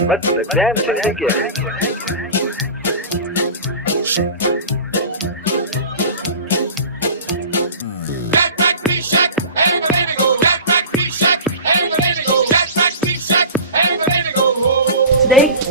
Let the dancing begin.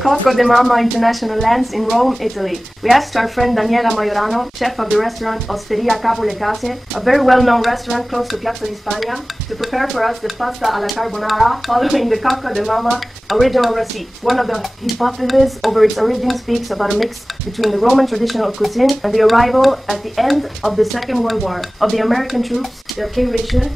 Coco de Mama International lands in Rome, Italy. We asked our friend Daniela Majorano, chef of the restaurant Osteria Capo Le Case, a very well-known restaurant close to Piazza di Spagna, to prepare for us the pasta alla carbonara following the Coco de Mama original recipe. One of the hypotheses over its origin speaks about a mix between the Roman traditional cuisine and the arrival at the end of the Second World War of the American troops, their K-ration,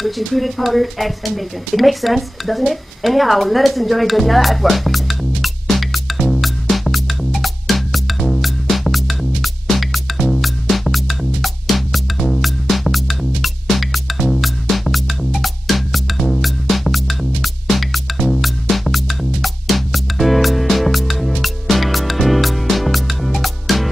which included powdered eggs and bacon. It makes sense, doesn't it? Anyhow, let us enjoy Daniela at work.